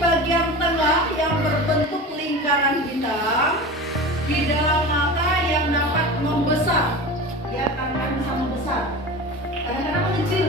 bagian tengah yang berbentuk lingkaran hitam di dalam mata yang dapat membesar ya tangan bisa membesar karena kadang mengecil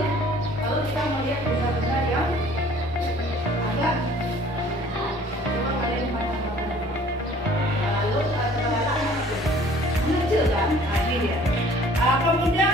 kalau kita melihat besar-besar yang agak kalian pandang lalu ada mengecil kan nah, ah, kemudian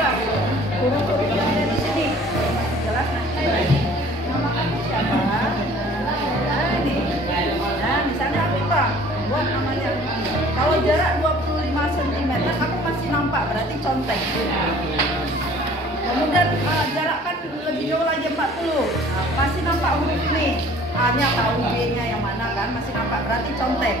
jarakkan lebih jauh lagi 40 nah, masih nampak huruf nih A nya atau B nya yang mana kan masih nampak. Berarti contek.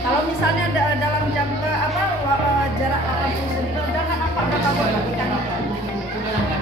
Kalau misalnya da dalam jangka apa jarak 80 udah kan nampak berapa buat kan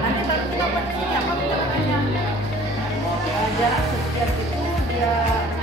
nanti baru kita buat di sini apa putarannya eh, jarak setiap itu dia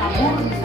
tabur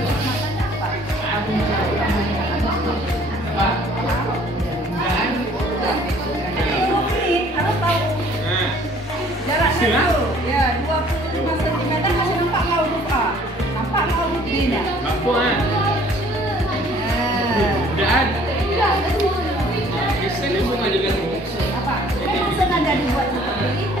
Bisa nih